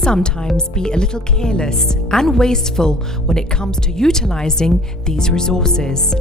sometimes be a little careless and wasteful when it comes to utilizing these resources.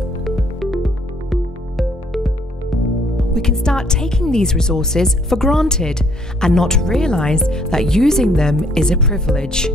We can start taking these resources for granted and not realize that using them is a privilege.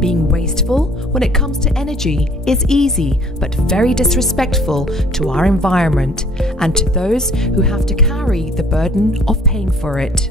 Being wasteful when it comes to energy is easy but very disrespectful to our environment and to those who have to carry the burden of paying for it.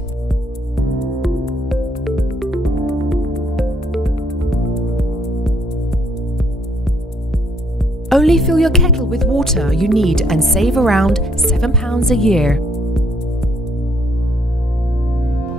Only fill your kettle with water you need and save around £7 a year.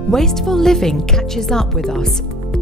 Wasteful living catches up with us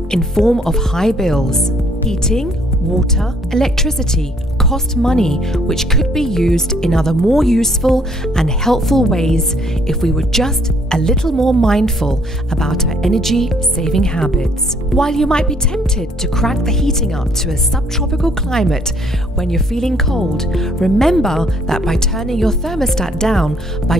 in form of high bills. Heating, water, electricity cost money which could be used in other more useful and helpful ways if we were just a little more mindful about our energy saving habits. While you might be tempted to crank the heating up to a subtropical climate when you're feeling cold, remember that by turning your thermostat down by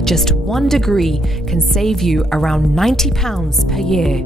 just one degree can save you around £90 per year.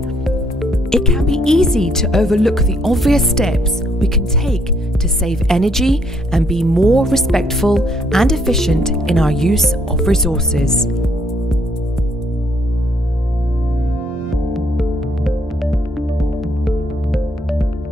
It can be easy to overlook the obvious steps we can take to save energy and be more respectful and efficient in our use of resources.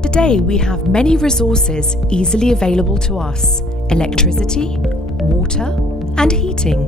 Today, we have many resources easily available to us electricity, water, and heating.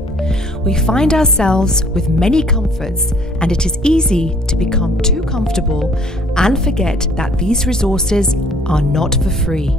We find ourselves with many comforts, and it is easy to become too comfortable and forget that these resources are not for free.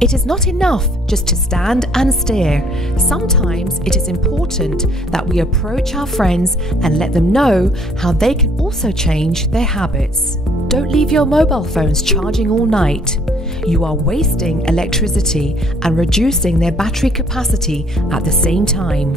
It is not enough just to stand and stare. Sometimes it is important that we approach our friends and let them know how they can also change their habits. Don't leave your mobile phones charging all night. You are wasting electricity and reducing their battery capacity at the same time.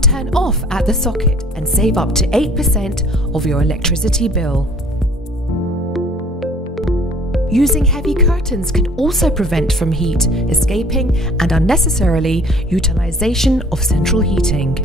Turn off at the socket and save up to 8% of your electricity bill. Using heavy curtains can also prevent from heat escaping and unnecessarily utilization of central heating.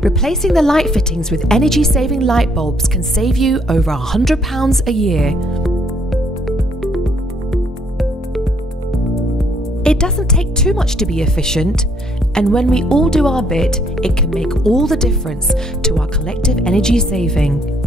Replacing the light fittings with energy saving light bulbs can save you over £100 a year. It doesn't take too much to be efficient, and when we all do our bit, it can make all the difference to our collective energy saving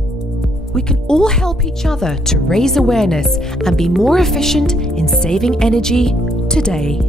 we can all help each other to raise awareness and be more efficient in saving energy today.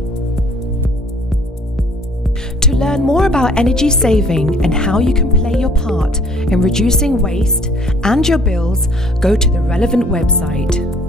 To learn more about energy saving and how you can play your part in reducing waste and your bills, go to the relevant website.